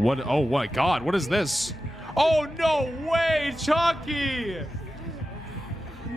What? Oh my God! What is this? Oh no way, Chucky!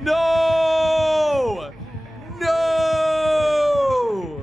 No! No!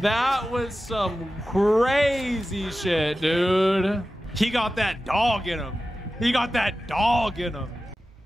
That was some crazy shit, dude. He got that dog in him. He got that dog in him.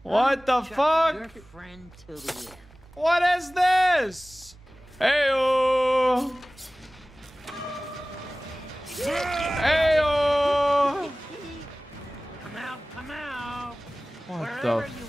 What the fuck? Your friend to the. What is this? Heyo! Heyo!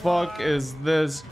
Fuck is this?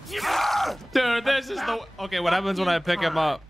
Dude, this is the... Okay, what happens when I pick him up?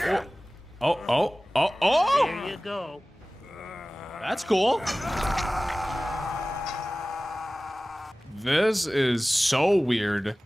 Oh, oh, oh, oh, oh! There you go. That's cool. This is so weird.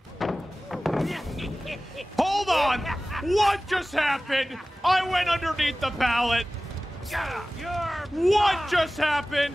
Hold on! What just happened? I went underneath the pallet. What just happened?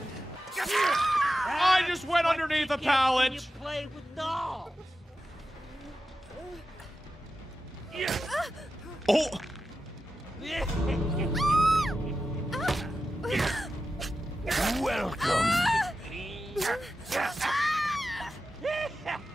I just went underneath the Get when pallet. You play with dolls. Oh, Welcome.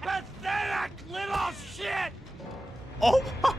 Pathetic little shit. oh my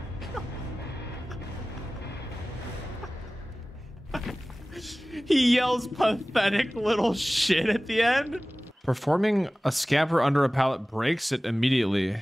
He yells pathetic little shit at the end. Performing a scamper under a pallet breaks it immediately.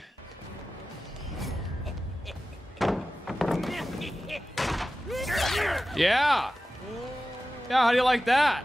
Yeah. Yeah, how do you like that?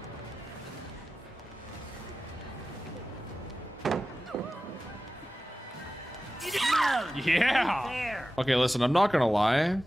Yeah. Okay, listen, I'm not gonna lie.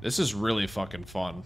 This is really fucking fun.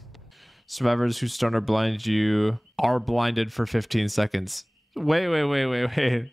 Survivors who stun or blind you are blinded for 15 seconds. Wait, wait, wait, wait, wait.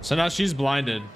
So now she's blinded.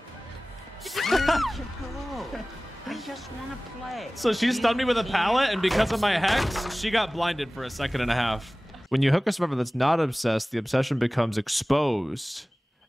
So she stunned me with a pallet, and because of my hex, she got blinded for a second and a half. When you hook a survivor that's not obsessed, the obsession becomes exposed,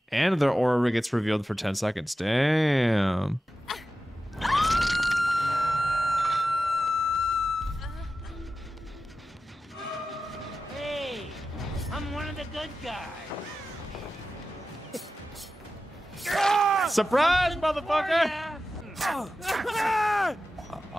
and their aura gets revealed for 10 seconds. Damn. Good guys. Surprise, motherfucker!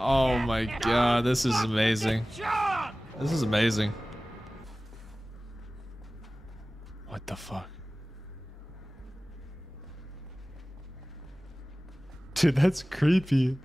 Oh my god, this is amazing. This is amazing. What the fuck? Dude, that's creepy.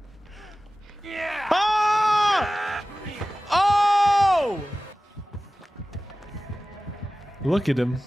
Look at him.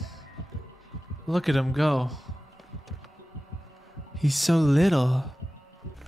Look at him go. He's so little.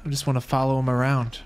I just want to follow him around.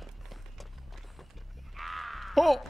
Oh!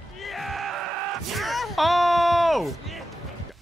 Oh!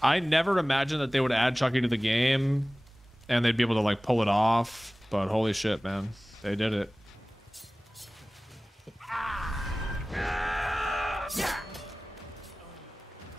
I never imagined that they would add Chucky to the game and they'd be able to like pull it off, but holy shit, man. They did it.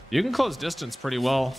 You can close distance pretty well.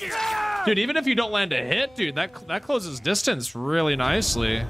Dude, even if you don't land a hit, dude, that that closes distance really nicely.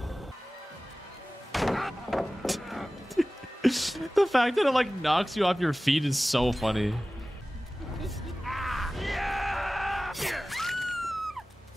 the fact that it like knocks you off your feet is so funny.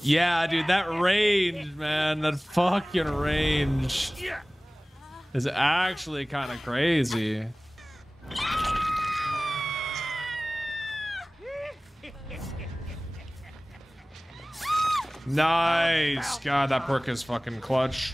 Yeah, dude, that range, man, that fucking range is actually kind of crazy. Nice. God, that perk is fucking clutch.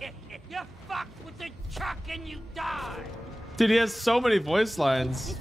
You fucked with the chuck and you die. Dude, he has so many voice lines.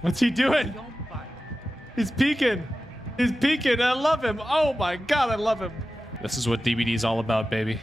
What's he doing? He's peeking. He's peeking. I love him. Oh my god, I love him. This is what DBD's all about, baby.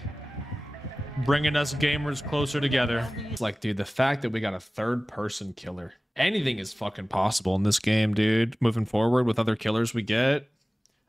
Bringing us gamers closer together. It's like, dude, the fact that we got a third person killer anything is fucking possible in this game, dude. Moving forward with other killers we get.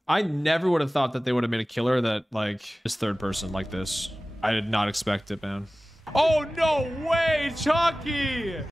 I never would have thought that they would have made a killer that like is third person like this. I did not expect it, man. Oh no way, Chucky!